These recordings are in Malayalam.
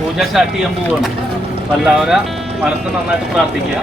പൂജ സ്റ്റാർട്ട് ചെയ്യാൻ അപ്പം എല്ലാവരും മനസ്സ് നന്നായിട്ട് പ്രാർത്ഥിക്കുക.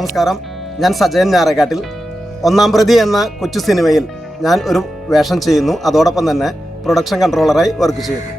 നമസ്കാരം. ഞാൻ സജയൻ ഞാറക്കാട്ടിൽ. ഒന്നാം പ്രതി എന്ന കൊച്ചു സിനിമയിൽ ഞാൻ ഒരു വേഷം ചെയ്യുന്നു. അതോടൊപ്പം തന്നെ പ്രൊഡക്ഷൻ കൺട്രോളറായി വർക്ക് ചെയ്യുന്നു.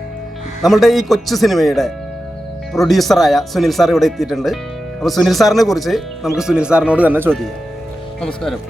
നമ്മളുടെ ഈ കൊച്ചു സിനിമയുടെ പ്രൊഡ്യൂസറായ സുനിൽ സാർ ഇവിടെ എത്തിയിട്ടുണ്ട്. അപ്പോൾ സുനിൽ സാറിനെ കുറിച്ച് നമുക്ക് സുനിൽ സാറിനോട് തന്നെ ചോദിക്കാം നമസ്കാരം.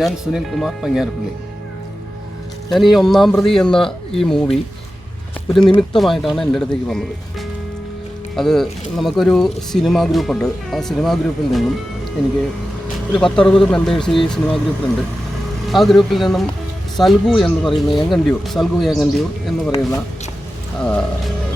ഞാൻ സുനിൽ കുമാർ പങ്ങാരപ്പള്ളി ഞാൻ ഈ ഒന്നാം പ്രതി എന്ന ഈ മൂവി ഒരു നിമിത്തമായിട്ടാണ് എന്റെ അടുത്തേക്ക് വന്നത്. അത് നമുക്കൊരു സിനിമാ ഗ്രൂപ്പുണ്ട് ആ സിനിമാ ഗ്രൂപ്പിൽ നിന്നും എനിക്ക് ഒരു പത്തറുപത് മെമ്പേഴ്സ് ഈ സിനിമാ ഗ്രൂപ്പിലുണ്ട് ആ ഗ്രൂപ്പിൽ നിന്നും സൽഗു എന്ന് പറയുന്ന ഏങ്കണ്ടിയൂർ സൽഗു ഏങ്കണ്ടിയൂർ എന്ന് പറയുന്ന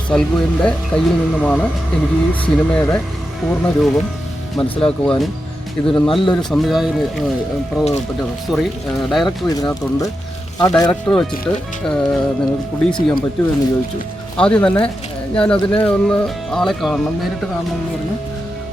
സൽഗുവിന്റെ കയ്യിൽ നിന്നുമാണ് എനിക്ക് ഈ സിനിമയുടെ പൂർണ രൂപം മനസ്സിലാക്കുവാനും ഇതൊരു നല്ലൊരു സംവിധായകന് സോറി ഡയറക്ടർ ഇതിനകത്തുണ്ട്. ആ ഡയറക്ടർ വെച്ചിട്ട് നിങ്ങൾക്ക് പ്രൊഡ്യൂസ് ചെയ്യാൻ പറ്റുമോ എന്ന് ചോദിച്ചു. ആദ്യം തന്നെ ഞാനതിനെ ഒന്ന് ആളെ കാണണം നേരിട്ട് കാണണം എന്ന് പറഞ്ഞു.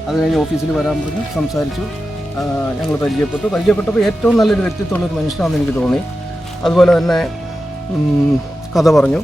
അത് കഴിഞ്ഞ് ഓഫീസിൽ വരാൻ പറഞ്ഞു സംസാരിച്ചു. ഞങ്ങൾ പരിചയപ്പെട്ടു. പരിചയപ്പെട്ടപ്പോൾ ഏറ്റവും നല്ലൊരു വ്യക്തിത്വമുള്ളൊരു മനുഷ്യനാണെന്ന് എനിക്ക് തോന്നി. അതുപോലെ തന്നെ കഥ പറഞ്ഞു.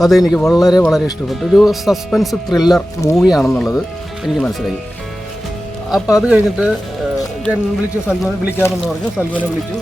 കഥ എനിക്ക് വളരെ വളരെ ഇഷ്ടപ്പെട്ടു. ഒരു സസ്പെൻസ് ത്രില്ലർ മൂവിയാണെന്നുള്ളത് എനിക്ക് മനസ്സിലായി. അപ്പോൾ അത് കഴിഞ്ഞിട്ട് ഞാൻ വിളിച്ചു സൽമാനെ വിളിക്കാമെന്ന് പറഞ്ഞു. സൽമാനെ വിളിച്ചു.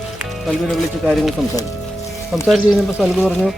സൽമാനെ വിളിച്ച് കാര്യങ്ങൾ സംസാരിച്ചു. സംസാരിച്ച് കഴിഞ്ഞപ്പോൾ സൽഗു പറഞ്ഞു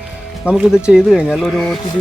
നമുക്കിത് ചെയ്ത് കഴിഞ്ഞാൽ ഒരു ഒ ടി ടി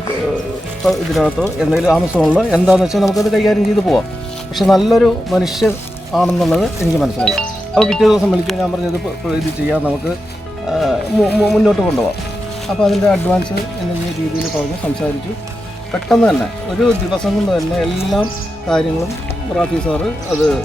ഇതിനകത്തോ എന്തെങ്കിലും ആമസോണിലോ എന്താണെന്ന് വെച്ചാൽ നമുക്കത് കൈകാര്യം ചെയ്ത് പോവാം. പക്ഷെ നല്ലൊരു മനുഷ്യൻ ആണെന്നുള്ളത് എനിക്ക് മനസ്സിലായി. അപ്പോൾ പിറ്റേ ദിവസം വിളിച്ചു ഞാൻ പറഞ്ഞത് ഇത് ഇപ്പൊ- ഇപ്പൊ ഇത് ചെയ്യാം നമുക്ക് മുന്നോട്ട് കൊണ്ടുപോകാം അപ്പോൾ അതിന്റെ അഡ്വാൻസ് എന്തെങ്കിലും രീതിയിൽ പറഞ്ഞ് സംസാരിച്ചു. പെട്ടെന്ന് തന്നെ ഒരു ദിവസം കൊണ്ട് തന്നെ എല്ലാം കാര്യങ്ങളും റാഫി സാറ് അത്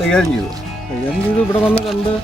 കൈകാര്യം ചെയ്തു. കൈകാര്യം ചെയ്തു. ഇവിടെ വന്ന് കണ്ട്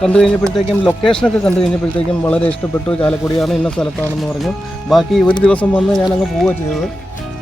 കണ്ടു കഴിഞ്ഞപ്പോഴത്തേക്കും ലൊക്കേഷനൊക്കെ കണ്ടു കഴിഞ്ഞപ്പോഴത്തേക്കും വളരെ ഇഷ്ടപ്പെട്ടു. ചാലക്കുടിയാണ് ഇന്ന സ്ഥലത്താണെന്ന് പറഞ്ഞു. ബാക്കി ഒരു ദിവസം വന്ന് ഞാനങ്ങ് പോവുക ചെയ്തത്.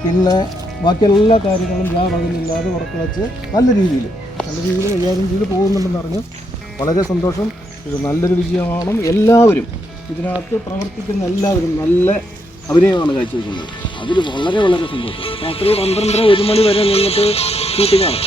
പിന്നെ ബാക്കി എല്ലാ കാര്യങ്ങളും ഞാൻ പകലില്ലാതെ ഉറക്കി വെച്ച് നല്ല രീതിയിൽ നല്ല രീതിയിൽ കൈകാര്യം ചെയ്ത് പോകുന്നുണ്ടെന്ന് പറഞ്ഞു വളരെ സന്തോഷം. ഇത് നല്ലൊരു വിജയമാണ്. എല്ലാവരും ഇതിനകത്ത് പ്രവർത്തിക്കുന്ന എല്ലാവരും നല്ല അഭിനയമാണ് കാഴ്ചവെക്കുന്നത്. അതിൽ വളരെ വളരെ സന്തോഷം. രാത്രി പന്ത്രണ്ടര ഒരു മണി വരെ നിന്നിട്ട് ഷൂട്ടിങ്ങാണ്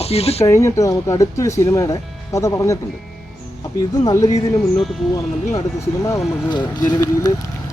അപ്പോൾ ഇത് കഴിഞ്ഞിട്ട് നമുക്ക് അടുത്തൊരു സിനിമയുടെ കഥ പറഞ്ഞിട്ടുണ്ട്. അപ്പോൾ ഇത് നല്ല രീതിയിൽ മുന്നോട്ട് പോവുകയാണെന്നുണ്ടെങ്കിൽ അടുത്ത സിനിമ നമുക്ക് ജനുവരിയിൽ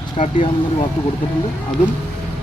സ്റ്റാർട്ട് ചെയ്യാമെന്നൊരു വാക്ക് കൊടുത്തിട്ടുണ്ട്. അതും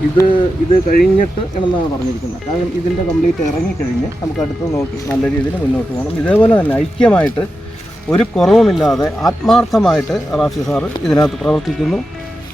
ഇത് ഇത് കഴിഞ്ഞിട്ട് എന്നാണ് പറഞ്ഞിരിക്കുന്നത്. കാരണം ഇതിന്റെ കംപ്ലീറ്റ് ഇറങ്ങിക്കഴിഞ്ഞ് നമുക്ക് അടുത്ത് നോക്കി നല്ല രീതിയിൽ മുന്നോട്ട് പോകണം. ഇതേപോലെ തന്നെ ഐക്യമായിട്ട് ഒരു കുറവുമില്ലാതെ ആത്മാർത്ഥമായിട്ട് റാഫി സാറ് ഇതിനകത്ത് പ്രവർത്തിക്കുന്നു.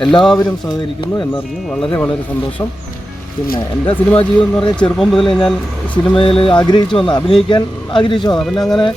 എല്ലാവരും സഹകരിക്കുന്നു എന്നറിഞ്ഞ് വളരെ വളരെ സന്തോഷം. പിന്നെ എന്റെ സിനിമാ ജീവിതം എന്ന് പറഞ്ഞാൽ ചെറുപ്പം മുതലേ ഞാൻ സിനിമയിൽ ആഗ്രഹിച്ചു വന്ന അഭിനയിക്കാൻ ആഗ്രഹിച്ചു വന്ന. പിന്നെ അങ്ങനെ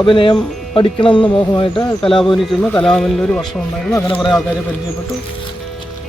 അഭിനയം പഠിക്കണം എന്ന മോഹമായിട്ട് കലാഭവനിൽ ചെന്ന് കലാഭവനിൽ ഒരു വർഷം ഉണ്ടായിരുന്നു. അങ്ങനെ കുറേ ആൾക്കാരെ പരിചയപ്പെട്ടു.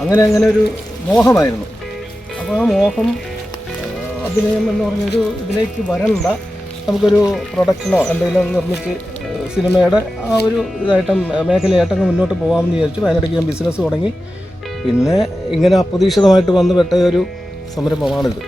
അങ്ങനെ അങ്ങനെ ഒരു മോഹമായിരുന്നു. അപ്പോൾ ആ മോഹം അഭിനയം എന്ന് പറഞ്ഞൊരു ഇതിലേക്ക് വരണ്ട. നമുക്കൊരു പ്രൊഡക്ഷനോ എന്തെങ്കിലും നിർമ്മിച്ച് സിനിമയുടെ ആ ഒരു ഇതായിട്ടും മേഖലയായിട്ടങ്ങ് മുന്നോട്ട് പോകാമെന്ന് വിചാരിച്ചു. അതിനിടയ്ക്ക് ഞാൻ ബിസിനസ് തുടങ്ങി. പിന്നെ ഇങ്ങനെ അപ്രതീക്ഷിതമായിട്ട് വന്ന് പെട്ട ഒരു സംരംഭമാണിത്.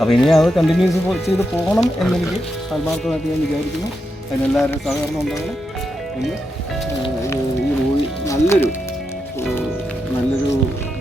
അപ്പോൾ ഇനി അത് കണ്ടിന്യൂസ് ചെയ്ത് പോകണം എന്നെനിക്ക് ആത്മാർത്ഥമായിട്ട് ഞാൻ വിചാരിക്കുന്നു. അതിനെല്ലാവരും സഹകരണം ഉണ്ടാകണം. എന്ന് ഈ മൂവി നല്ലൊരു നല്ലൊരു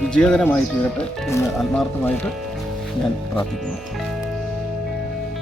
വിജയകരമായി തീരട്ടെ എന്ന് ആത്മാർത്ഥമായിട്ട് ഞാൻ പ്രാർത്ഥിക്കുന്നു.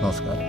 നമസ്കാരം.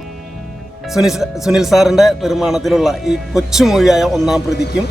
സുനിൽ സുനിൽ സാറിന്റെ നിർമ്മാണത്തിലുള്ള ഈ കൊച്ചു മൂവിയായ ഒന്നാം പ്രതിക്കും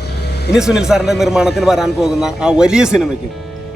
ഇനി സുനിൽ സാറിന്റെ നിർമ്മാണത്തിൽ വരാൻ പോകുന്ന ആ വലിയ സിനിമയ്ക്കും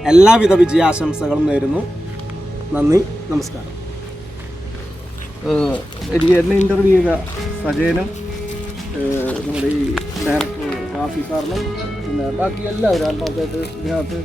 എല്ലാവിധ വിജയാശംസകളും നേരുന്നു. നന്ദി നമസ്കാരം. എനിക്ക് എന്നെ ഇന്റർവ്യൂ ചെയ്ത സജയനും നമ്മുടെ ഈ ഡയറക്ടർ റാഫി സാറിനും പിന്നെ ബാക്കി എല്ലാവരും ആത്മാർത്ഥമായിട്ട് ഇതിനകത്ത്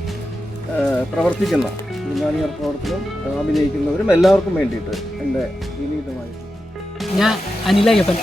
പ്രവർത്തിക്കുന്ന സിനിമാനിയർ പ്രവർത്തനം അഭിനയിക്കുന്നവരും എല്ലാവർക്കും വേണ്ടിയിട്ട് എന്റെ വിനീതമായി ഞാൻ അനിലയ്യപ്പൻ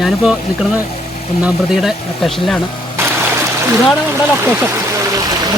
ഞാനിപ്പോൾ നിൽക്കുന്നത് ഒന്നാം പ്രതിയുടെ ലൊക്കേഷനിലാണ് ഇതാണ് നമ്മുടെ ലൊക്കേഷൻ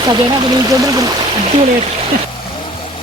സജയനെ അഭിനയിച്ചുകൊണ്ടിരിക്കുന്നു. അടിപൊളിയായിട്ട്.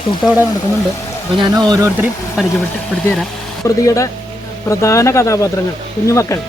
ഷൂട്ട് അവിടെ നടക്കുന്നുണ്ട്. അപ്പോൾ ഞാൻ ഓരോരുത്തരെയും പെടുത്തി തരാം. പ്രതിയുടെ പ്രധാന കഥാപാത്രങ്ങൾ കുഞ്ഞുമക്കൾ.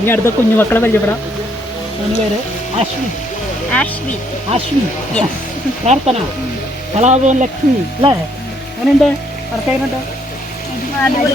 ഇനി അടുത്ത കുഞ്ഞുമക്കളെ പരിചയപ്പെടാം. പേര് ആശ്വിൻ. ആശ്വിൻ. ആശ്വിൻ. പ്രാർത്ഥന. കലാഭവൻ ലക്ഷ്മി. അല്ലേ? അങ്ങനെയുണ്ട് വർക്കൈനുണ്ട്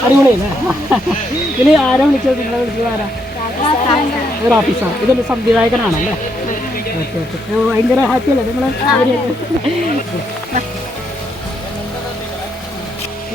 അടിപൊളിയല്ലേ ഇതിൽ ആരാ വിളിച്ചത്? നിങ്ങളെ വിളിച്ചത് ആരാ? ഒരു ഓഫീസർ ഇതൊരു സംവിധായകനാണല്ലേ ഓക്കെ ഓക്കെ. ഭയങ്കര ഹാപ്പി അല്ലേ നിങ്ങൾ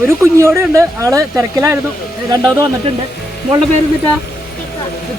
ഒരു കുഞ്ഞോടെ ഉണ്ട് ആൾ തിരക്കിലായിരുന്നു. രണ്ടാമത് വന്നിട്ടുണ്ട്. മോളുടെ പേര് എന്നിട്ടാ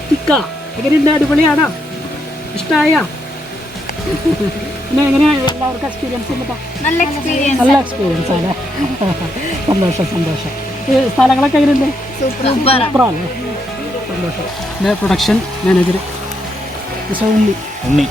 തിക്ക എങ്ങനെയുണ്ട്? അടിപൊളിയാണോ? ഇഷ്ടമായ പിന്നെ എങ്ങനെയാ എല്ലാവർക്കും എക്സ്പീരിയൻസ് നല്ല എക്സ്പീരിയൻസ് നല്ല എക്സ്പീരിയൻസ് ആണ്. സന്തോഷം സന്തോഷം. ഈ സ്ഥലങ്ങളൊക്കെ എങ്ങനെയുണ്ട്? സൂപ്പർ സൂപ്പറല്ലേ സന്തോഷം. എന്റെ production manager Unni. Unni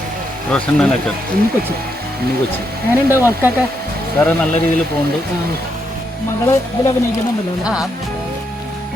Roshan manager Unni Kochi. Unni Kochi. എങ്ങനെയുണ്ട് വർക്കൊക്കെ സാറേ നല്ല രീതിയിൽ പോകുന്നുണ്ട്. മകൾ ഇതിൽ അഭിനയിക്കുന്നുണ്ടല്ലോ അല്ലേ?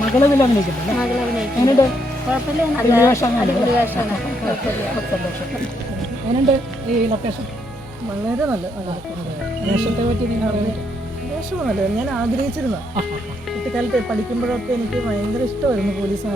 മകൾ ഇതിൽ അഭിനയിക്കുന്നുണ്ട് വേഷമാണ്. സന്തോഷം എങ്ങനെയുണ്ട് ഈ ലൊക്കേഷൻ വളരെ നല്ല വേഷത്തെ പറ്റി നിങ്ങൾ നല്ല. ഞാൻ ആഗ്രഹിച്ചിരുന്നു. കുട്ടിക്കാലത്ത് പഠിക്കുമ്പോഴൊക്കെ എനിക്ക് ഭയങ്കര ഇഷ്ടമായിരുന്നു പോലീസ്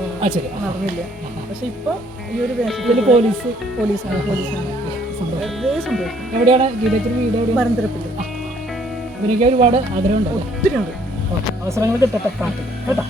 നടന്നില്ല പക്ഷെ ഇപ്പൊ ഈ ഒരു വേഷത്തിൽ പോലീസ്? പോലീസാണ് പോലീസാണ്. സന്തോഷം വളരെ സന്തോഷം എവിടെയാണ്? ജീവിതത്തിൽ വീട് മരന്തരപ്പില്ല അഭിനയിക്കാൻ ഒരുപാട് ആഗ്രഹമുണ്ട് ഒത്തിരി ഉണ്ട്. അവസരങ്ങൾ കിട്ടട്ടെ? പ്രാർത്ഥിക്കാം കേട്ടോ?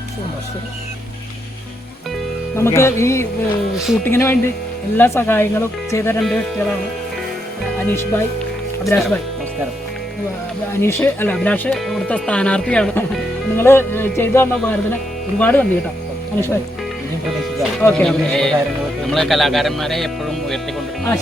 നമുക്ക് ഈ ഷൂട്ടിങ്ങിന് വേണ്ടി എല്ലാ സഹായങ്ങളും ചെയ്ത രണ്ട് വ്യക്തികളാണ് അനീഷ് ഭായ് അഭിലാഷ് ഭായ്. നമസ്കാരം. അനീഷ് അല്ല അഭിലാഷ് ഇവിടുത്തെ സ്ഥാനാർത്ഥിയാണ്. നിങ്ങൾ ചെയ്തു തന്ന ഉപകാരത്തിന് ഒരുപാട് നന്ദി കേട്ടോ. അനീഷ് ഭായ്. ഓക്കെ നമ്മളെ കലാകാരന്മാരെ എപ്പോഴും ഉയർത്തിക്കൊണ്ടിരിക്കുന്ന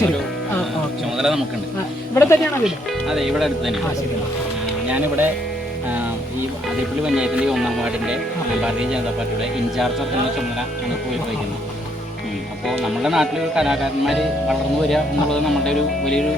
ചുമതല നമുക്കുണ്ട്. ഇവിടെ തന്നെയാണ് അതെ ഇവിടെ അടുത്ത് തന്നെ ഞാനിവിടെ ഈ അതിപ്പള്ളി പഞ്ചായത്തിന്റെ ഈ ഒന്നാം വാർഡിന്റെ ഭാരതീയ ജനതാ പാർട്ടിയുടെ ഇൻചാർജ് എന്ന ചുമതല ആണ് പോയി വഹിക്കുന്നത് അപ്പോൾ നമ്മുടെ നാട്ടിൽ കലാകാരന്മാർ വളർന്നു വരിക എന്നുള്ളത് നമ്മുടെ ഒരു വലിയൊരു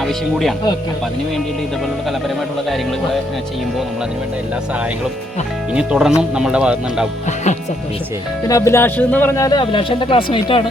ആവശ്യം കൂടിയാണ്. അപ്പോൾ അതിന് വേണ്ടിയിട്ട് ഇതേപോലുള്ള കലാപരമായിട്ടുള്ള കാര്യങ്ങൾ ഇവിടെ ചെയ്യുമ്പോൾ നമ്മൾ അതിന് വേണ്ട എല്ലാ സഹായങ്ങളും ഇനി തുടർന്നും നമ്മളുടെ ഭാഗത്ത് നിന്നുണ്ടാവും. സന്തോഷം. പിന്നെ അഭിലാഷ് എന്ന് പറഞ്ഞാൽ അഭിലാഷ് എന്റെ ക്ലാസ്മേറ്റ് ആണ്.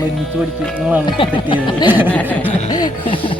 ഒരുമിച്ച് പഠിക്കുന്നതാണ്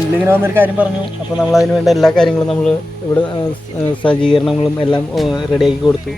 അല്ലിങ്ങനെ വന്നൊരു കാര്യം പറഞ്ഞു. അപ്പോൾ നമ്മൾ അതിന് വേണ്ട എല്ലാ കാര്യങ്ങളും നമ്മൾ ഇവിടെ സജ്ജീകരണങ്ങളും എല്ലാം റെഡിയാക്കി കൊടുത്തു.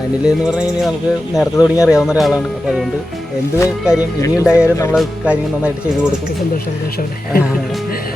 അനിൽ എന്ന് പറഞ്ഞു കഴിഞ്ഞാൽ നമുക്ക് നേരത്തെ തുടങ്ങി അറിയാവുന്ന ഒരാളാണ്. അപ്പോൾ അതുകൊണ്ട് എന്ത് കാര്യം ഇനി ഉണ്ടായാലും നമ്മൾ കാര്യങ്ങൾ നന്നായിട്ട് ചെയ്തു കൊടുക്കും. സന്തോഷം സന്തോഷം.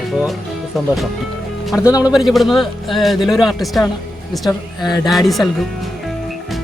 അപ്പോൾ സന്തോഷം. അടുത്ത നമ്മൾ പരിചയപ്പെടുന്നത് ഇതിലൊരു ആർട്ടിസ്റ്റാണ് മിസ്റ്റർ ഡാഡി സൽഗു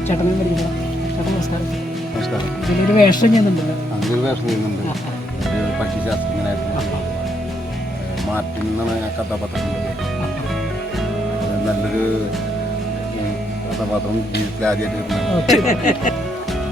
ചേട്ടനെ പരിചയപ്പെടാം. ചേട്ടൻ നമസ്കാരം. നമസ്കാരം. ഇതിലൊരു വേഷം ചെയ്യുന്നുണ്ടല്ലോ. അതൊരു വേഷം ചെയ്യുന്നുണ്ട്. മാർട്ടിൻ എന്നാണ് ആ കഥാപാത്രത്തിന്റെ പേര്. നല്ലൊരു കഥാപാത്രം ജീവിതത്തിൽ ആദ്യമായിട്ട്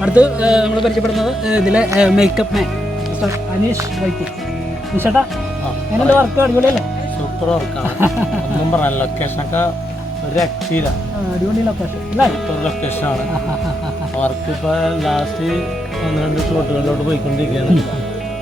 അടുത്ത് നമ്മൾ പരിചയപ്പെടുന്നത് ഇതിലെ മേക്കപ്പ് മാൻ മിസ്റ്റർ അനീഷ് വൈദ്യ ചേട്ടാ എങ്ങനെ വർക്ക് അടിപൊളിയല്ലേ? സൂപ്പർ വർക്കാണ് ഒന്നും പറയാൻ ലൊക്കേഷനൊക്കെ ഒരു രക്ഷയില്ല. അടിപൊളി ലൊക്കേഷൻ അല്ലേ? സൂപ്പർ ലൊക്കേഷനാണ് വർക്ക് ഇപ്പോൾ ലാസ്റ്റ് ഒന്ന് രണ്ട് ഷോട്ടുകളിലോട്ട് പോയിക്കൊണ്ടിരിക്കുകയാണ്.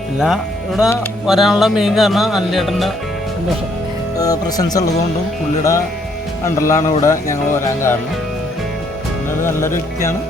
പിന്നെ ഇവിടെ വരാനുള്ള മെയിൻ കാരണം അല്ലേട്ടന്റെ സന്തോഷം. പ്രസൻസ് ഉള്ളതുകൊണ്ടും പുള്ളിയുടെ അണ്ടറിലാണ് ഇവിടെ ഞങ്ങൾ വരാൻ കാരണം. നല്ലൊരു വ്യക്തിയാണ്.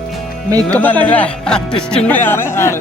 മേക്കപ്പ് ഒക്കെ നല്ലൊരു ആർട്ടിസ്റ്റും കൂടിയാണ് ആൾ.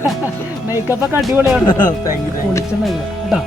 മേക്കപ്പ് ഒക്കെ അടിപൊളിയാണ്. കേട്ടോ?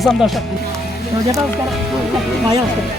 സന്തോഷം. ചേട്ടാ നമസ്കാരം. മായ നമസ്കാരം.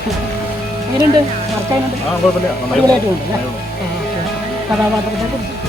എങ്ങനെയുണ്ട്? അല്ലേ? കഥാപാത്രത്തെ കുറിച്ച്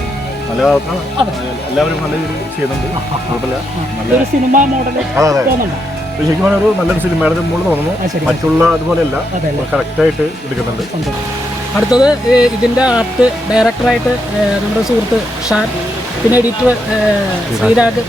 നല്ല എല്ലാവരും നല്ല രീതിയിൽ ചെയ്യുന്നുണ്ട്. കുഴപ്പമില്ല. നല്ല സിനിമ മോഡൽ ശരിക്കും ഒരു നല്ലൊരു സിനിമയുടെ മുകളിൽ തോന്നുന്നു. മറ്റുള്ള അതുപോലെയല്ല. കറക്റ്റായിട്ട് എടുക്കുന്നുണ്ട്. അടുത്തത് ഇതിന്റെ ആർട്ട് ഡയറക്ടറായിട്ട് നമ്മുടെ സുഹൃത്ത് ഷാൻ പിന്നെ എഡിറ്റർ ശ്രീരാഗ്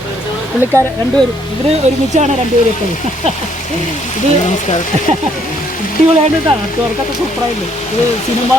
പുള്ളിക്കാരൻ രണ്ടുപേരും. ഇവർ ഒരുമിച്ചാണ് രണ്ടുപേരും ഇപ്പോൾ ഇത് നമസ്കാരം. അടിപൊളിയായിട്ട് ആർട്ട് വർക്കൊക്കെ സൂപ്പറായിട്ടുണ്ട്. ഇത് സിനിമ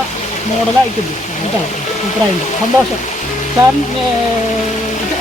മോഡലായിട്ടുണ്ട്. കേട്ടോ? സൂപ്പറായിട്ടുണ്ട്. സന്തോഷം. ഏഹ്,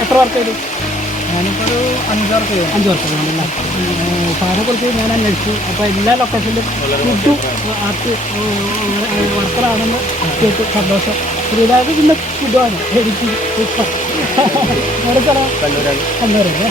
എത്ര വർക്ക് ചെയ്തു ഞാനിപ്പോൾ ഒരു അഞ്ച് വർക്ക് ചെയ്തു അഞ്ച് വർക്ക് ചെയ്തു സാറിനെ കുറിച്ച് ഞാൻ അന്വേഷിച്ചു. അപ്പോൾ എല്ലാ ലൊക്കേഷനിലും ഫുഡും ആർട്ട് വർക്കറാണെന്ന് കേട്ടു. സന്തോഷം. ശ്രീരാഗ് പിന്നെ ഫുഡുമാണ് എനിക്ക് സൂപ്പർ എവിടെ സ്ഥലം കണ്ണൂരല്ലേ